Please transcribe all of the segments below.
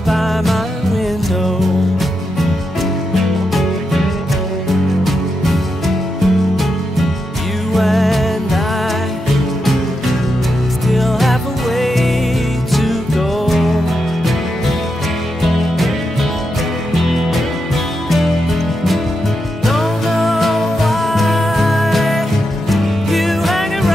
by my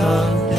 on.